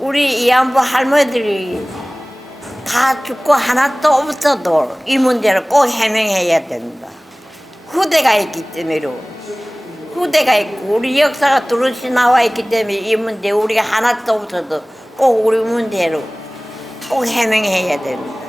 우리 이안부 할머니들이 다 죽고 하나도 없어도 이 문제를 꼭 해명해야 된다. 후대가 있기 때문에 후대가 있고 우리 역사가 두루시 나와 있기 때문에 이 문제 우리가 하나도 없어도 꼭 우리 문제로 꼭 해명해야 됩니다.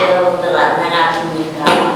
여러분들 안녕하십니까?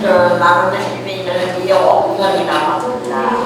저는 나는 시민들은 이옥선이 나왔습니다.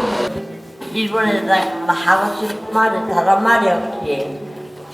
일본에다 하고 싶은 말이 다른 말이 없이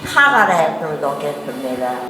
사과를 했으면 좋겠습니다.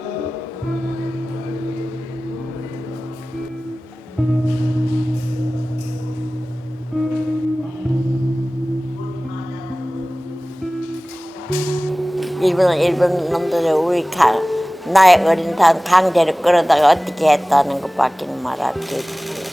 일본 일본 놈들이 우리 강 나의 어린 단 강제로 끌어다가 어떻게 했다는 것밖에 말할 게 없지.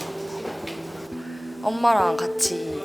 엄마랑 같이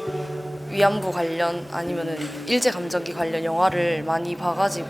위안부 관련 아니면은 일제 감정기 관련 영화를 많이 봐가지고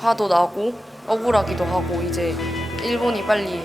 화도 나고 억울하기도 하고 이제 일본이 빨리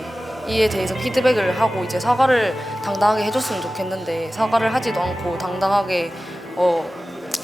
이에 대해서 피드백을 하고 이제 사과를 당당하게 해줬으면 좋겠는데 사과를 하지도 않고 당당하게 어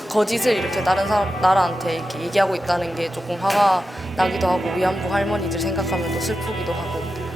거짓을 이렇게 다른 사, 나라한테 이렇게 얘기하고 있다는 게 조금 화가 나기도 하고 위안부 할머니들 생각하면 또 슬프기도 하고 네.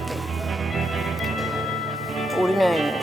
우리는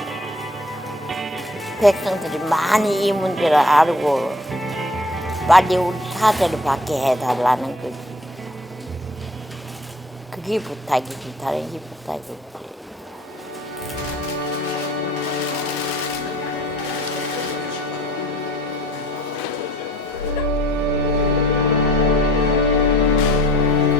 백성들이 많이 이 문제를 알고 빨리 우리 사죄를 받게 해달라는 거지. 그게 부탁이지 다른 게 부탁이 없지.